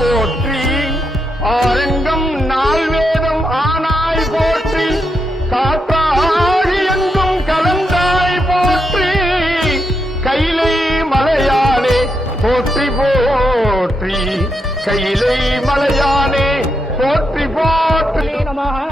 போற்றி. ஆரங்கம் நாள் வேதம் ஆனாய் போற்றி. காத்தாழி எங்கும் கலந்தாய் போற்றி. கைலை மலையானே போற்றி போற்றி. கைலை மலையானே போற்றி போற்றி. நமக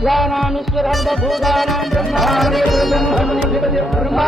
ध्यानानुस्वरण्डभूतानां ब्रह्माणि ब्रह्मा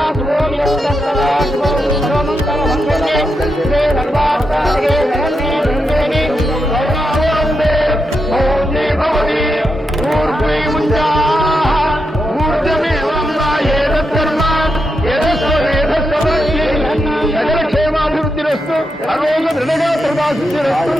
ಸರ್ವಾಭಿವೃದ್ಧಿರಸ್ತು ಸರ್ವೋಗ ದೃಢಗ ಸರ್ವಾಭಿವೃದ್ಧಿರಸ್ತು